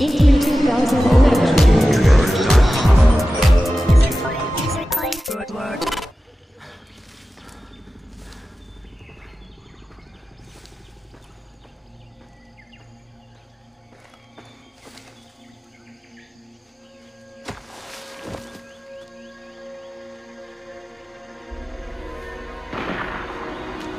in 2011.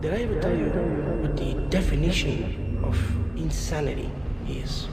Did I ever tell you what the definition of insanity is?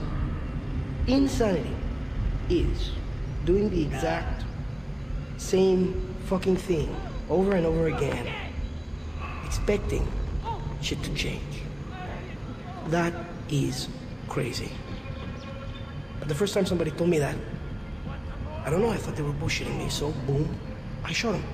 Insanity is doing the exact same fucking thing over and over again, expecting shit to change. That is crazy. But the first time somebody told me that, I don't know, I thought they were bullshitting me, so boom, I shot him.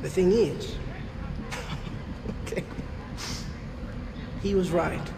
The thing is, he was right.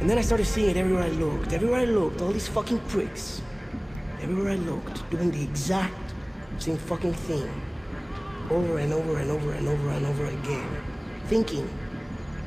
And then I started seeing it everywhere I looked. Everywhere I looked, all these fucking pricks. Everywhere I looked, doing the exact same fucking thing. Over and over and over and over and over again. Thinking,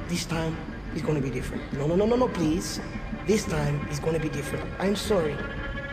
this time is gonna be different. No, no, no, no, no, please. This time is gonna be different. I'm sorry.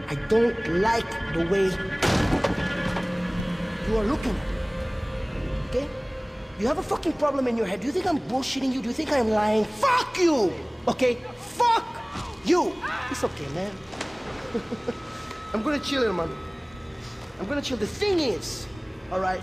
I don't like the way you are looking at me. Okay? You have a fucking problem in your head. Do you think I'm bullshitting you? Do you think I'm lying? Fuck you! Okay? Fuck you! It's okay, man. I'm gonna chill man. I'm gonna chill. The thing is, alright?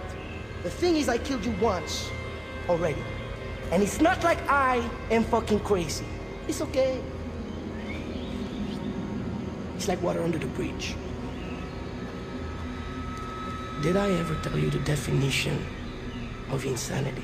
The thing is, I killed you once already. And it's not like I am fucking crazy. It's okay. It's like water under the bridge. Did I ever tell you the definition of insanity?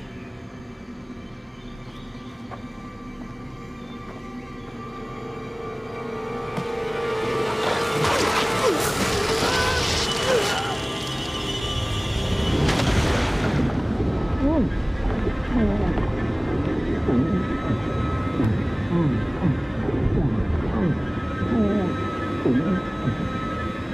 What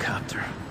Helicopter.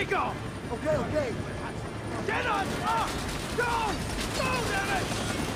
Take off! Okay, okay. Get on top! Go! Go, damn it!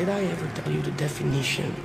Did I ever tell you the definition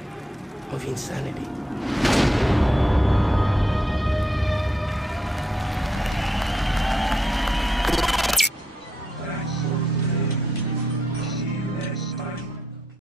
of insanity?